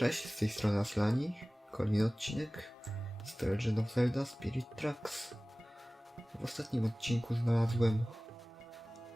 Cześć, z tej strony Aslani. Kolejny odcinek z The Legend of Zelda Spirit Tracks. W ostatnim odcinku znalazłem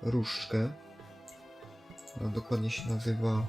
różdżkę. Ona dokładnie się nazywa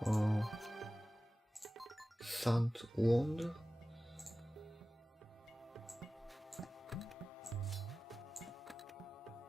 o, Sand Wand.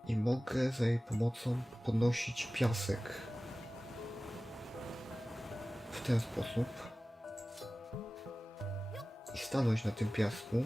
I mogę za jej pomocą podnosić piasek w ten sposób i stanąć na tym piasku.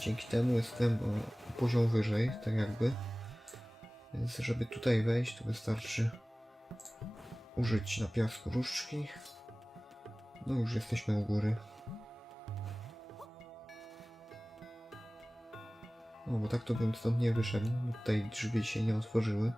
Dzięki temu jestem o poziom wyżej, tak jakby. Więc żeby tutaj wejść, to wystarczy użyć na piasku różdżki. No już jesteśmy u góry. No bo tak to bym stąd nie wyszedł. Tutaj drzwi się nie otworzyły.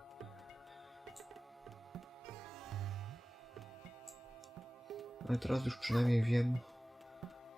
Ale teraz już przynajmniej wiem,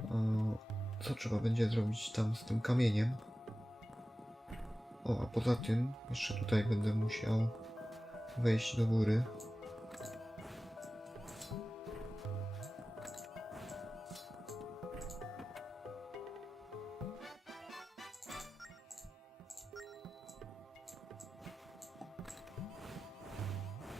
e, co trzeba będzie zrobić tam z tym kamieniem. O, a poza tym jeszcze tutaj będę musiał wejść do góry.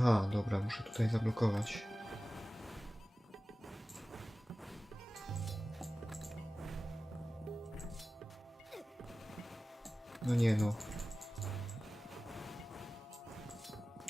Aha, dobra, muszę tutaj zablokować. No nie no.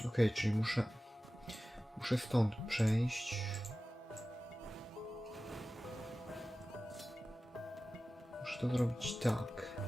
Okej, czyli muszę... Muszę stąd przejść. Muszę to zrobić tak.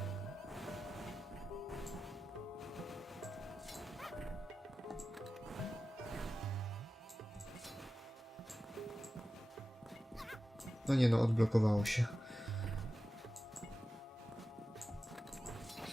No nie no, odblokowało się.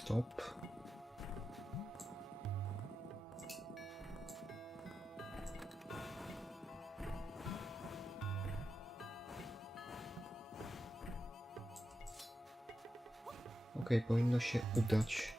Stop. Okej, powinno się udać.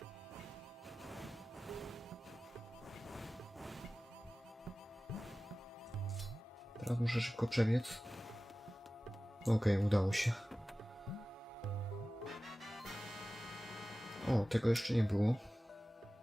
Teraz muszę szybko przebiec. Okej, udało się. O, tego jeszcze nie było.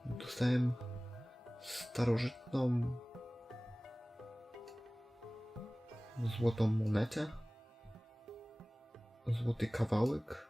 Dostałem starożytną złotą monetę. Złoty kawałek.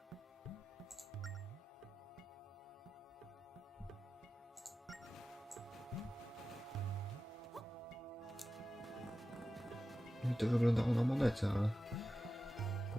Mi to wyglądało na monetę, ale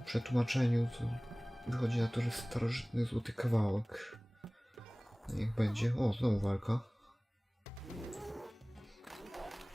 przetłumaczeniu to wychodzi na to, że starożytny złoty kawałek. Niech będzie. O, znowu walka.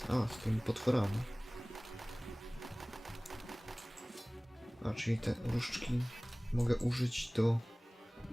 A, z tymi potworami. A, czyli te różdżki mogę użyć do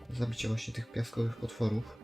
zabicia właśnie tych piaskowych potworów.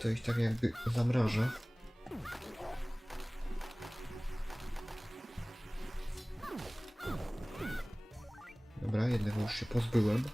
To ich tak jakby zamraża. Jednego już się pozbyłem.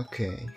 Okej.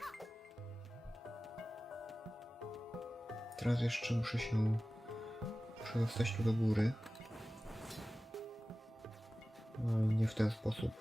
Teraz jeszcze muszę się przedostać tu do góry. No, nie w ten sposób.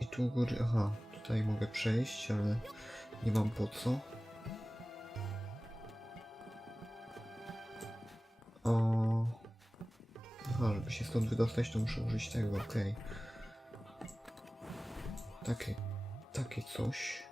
I tu góry, aha, tutaj mogę przejść, ale nie mam po co. O. Aha, żeby się stąd wydostać, to muszę użyć tego, okej. Takie, takie coś.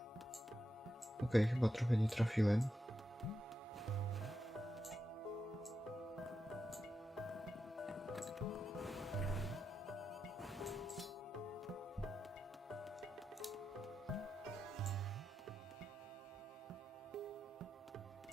Okej, okay, chyba trochę nie trafiłem.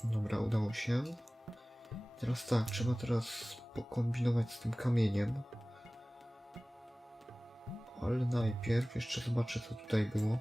Dobra, udało się. Teraz tak, trzeba teraz pokombinować z tym kamieniem. Ale najpierw jeszcze zobaczę co tutaj było.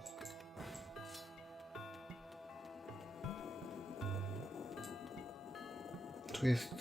Tu jest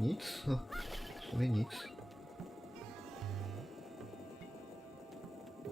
nic? No, w sumie nic.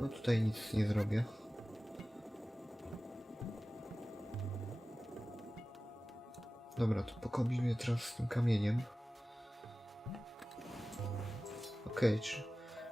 No tutaj nic nie zrobię. Dobra, to pokombinuję teraz z tym kamieniem. Okej, czy,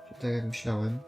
czy tak jak myślałem.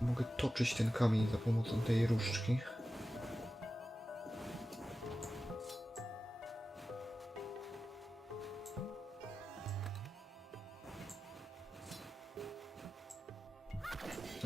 Mogę toczyć ten kamień za pomocą tej różdżki.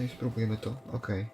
I spróbujemy to. Okej.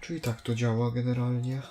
Czyli tak to działa generalnie.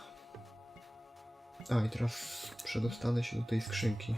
A i teraz przedostanę się do tej skrzynki.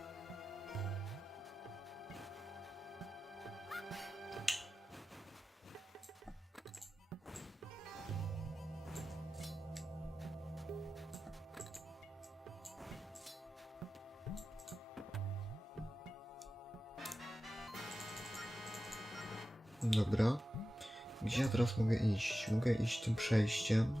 Mogę iść? Tym przejściem,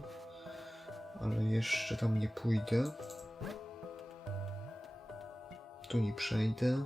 ale jeszcze tam nie pójdę. Tu nie przejdę.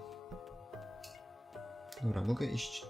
Dobra, mogę iść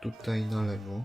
tutaj na lewo.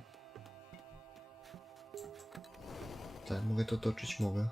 Tak, mogę to toczyć, mogę.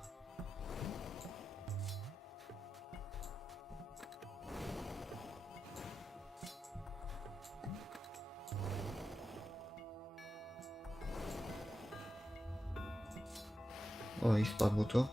Spadło to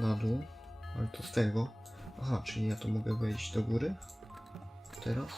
na dół, ale to z tego. Aha, czyli ja to mogę wejść do góry? Teraz?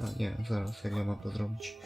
A nie, zaraz, jak ja mam to zrobić?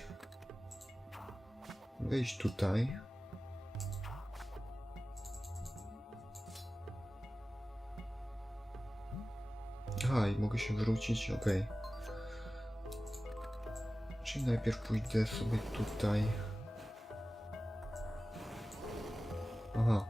Wejść tutaj. Aha, i mogę się wrócić, okej. Czyli najpierw pójdę sobie tutaj. Aha.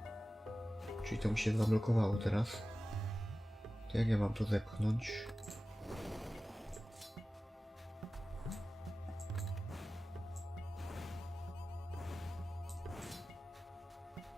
Czyli to mi się zablokowało teraz. To jak ja mam to zepchnąć?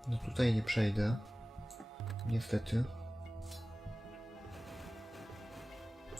No tutaj nie przejdę. Niestety.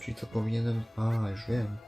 Czyli co powinienem... A, już wiem.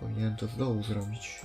Powinienem to z dołu zrobić.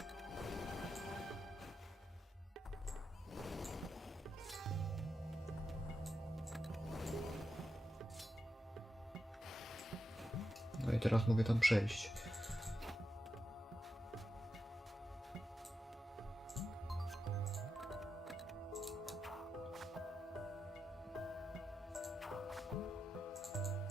No i teraz mogę tam przejść.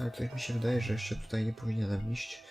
Ale coś mi się wydaje, że jeszcze tutaj nie powinienem iść.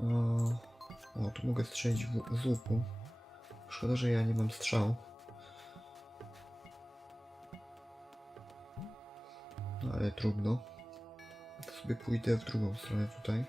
O, o tu mogę strzelić w, z łuku. Szkoda, że ja nie mam strzał. Ale trudno. To sobie pójdę w drugą stronę tutaj.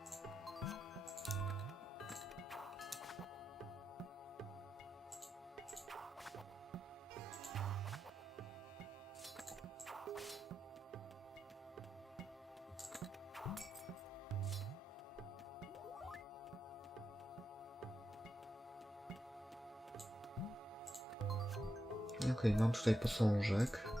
Okej, mam tutaj posążek.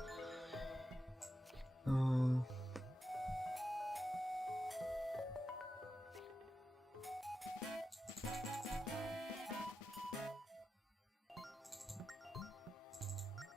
O,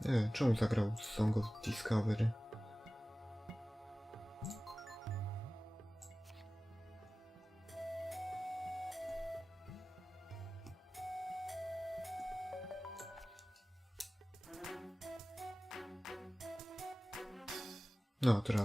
Nie, czemu zagrał Song of Discovery?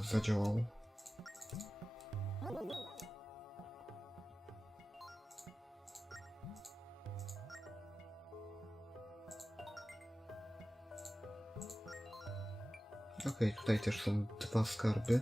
No, teraz zadziałał. Okej, tutaj też są dwa skarby.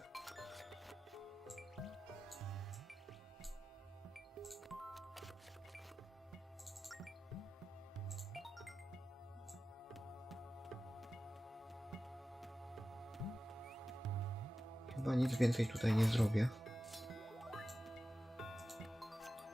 Więcej tutaj nie zrobię.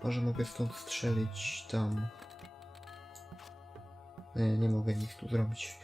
Może mogę stąd strzelić tam. Nie, nie mogę nic tu zrobić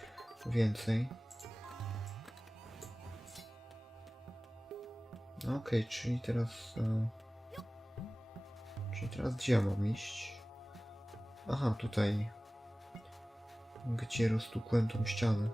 więcej. No Okej, czyli teraz... E, czyli teraz gdzie ja mam iść? Aha, tutaj. Gdzie roztukłem tą ścianę.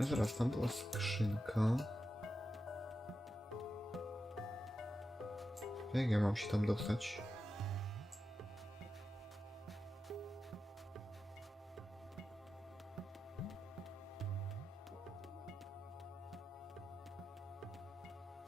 Ale zaraz, tam była skrzynka. Jak ja mam się tam dostać?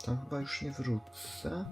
Tam chyba już nie wrócę.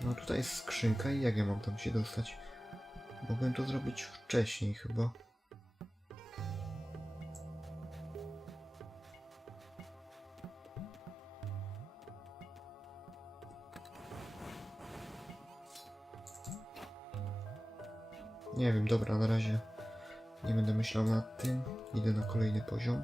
No tutaj jest skrzynka i jak ja mam tam się dostać? Mogłem to zrobić wcześniej chyba. Nie wiem, dobra, na razie nie będę myślał nad tym. Idę na kolejny poziom.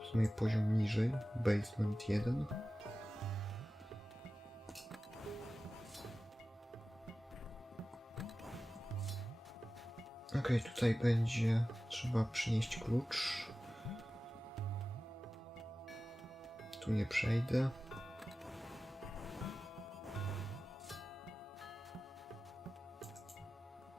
W sumie poziom niżej, basement 1. Okej, tutaj będzie trzeba przynieść klucz. Tu nie przejdę.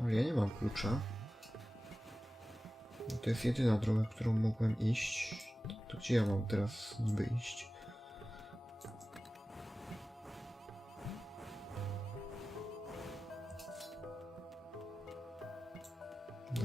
Ale ja nie mam klucza. To jest jedyna droga, którą mogłem iść. To gdzie ja mam teraz niby iść?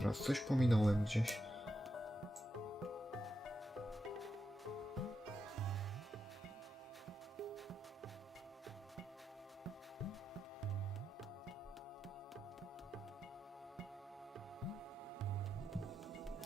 Teraz coś pominąłem gdzieś.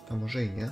A może i nie?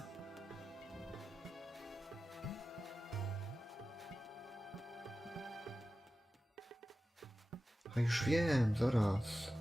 A już wiem, zaraz.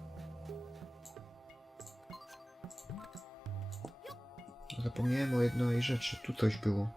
Zapomniałem o jednej rzeczy. Tu coś było.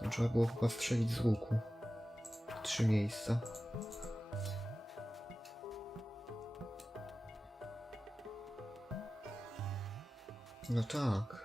Tam trzeba było chyba strzelić z łuku. Trzy miejsca. No tak.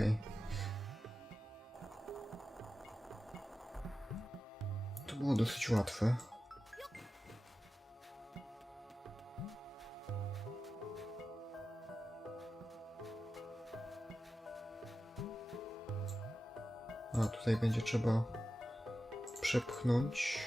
Okej. To było dosyć łatwe. A tutaj będzie trzeba przepchnąć.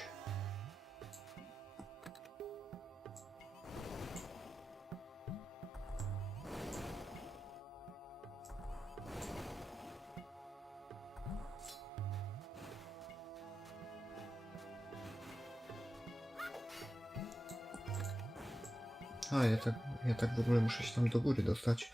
A, ja tak, ja tak w ogóle muszę się tam do góry dostać.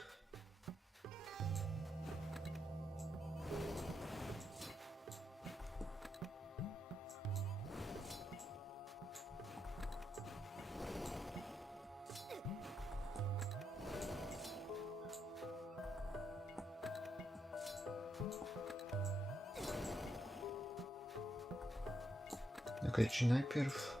Okej, czyli najpierw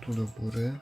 tu do góry.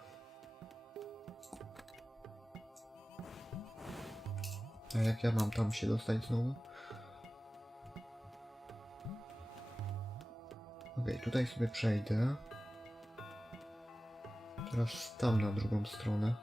A jak ja mam tam się dostać znowu? Okej, tutaj sobie przejdę. Teraz tam na drugą stronę.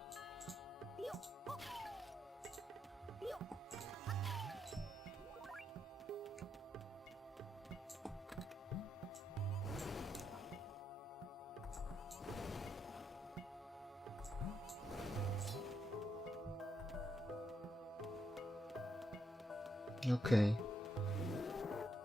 Okej.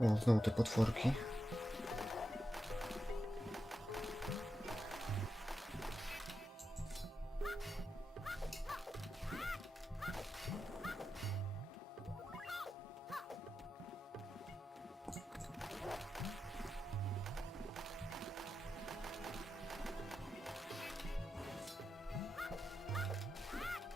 O, znowu te potworki.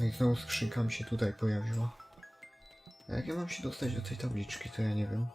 No i znowu skrzynka mi się tutaj pojawiła. A jak ja mam się dostać do tej tabliczki, to ja nie wiem.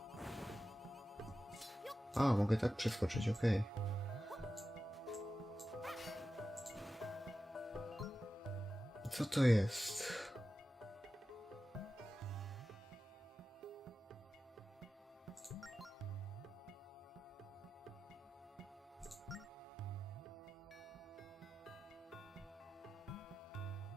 A, mogę tak przeskoczyć, okej. Co to jest?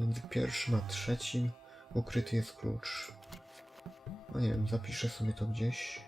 Między pierwszym a trzecim ukryty jest klucz. No nie wiem, zapiszę sobie to gdzieś.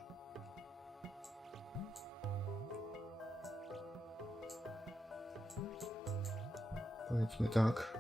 Powiedzmy tak.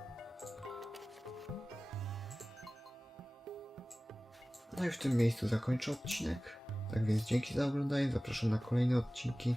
No i w tym miejscu zakończę odcinek. Tak więc dzięki za oglądanie, zapraszam na kolejne odcinki.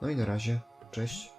No i na razie, cześć.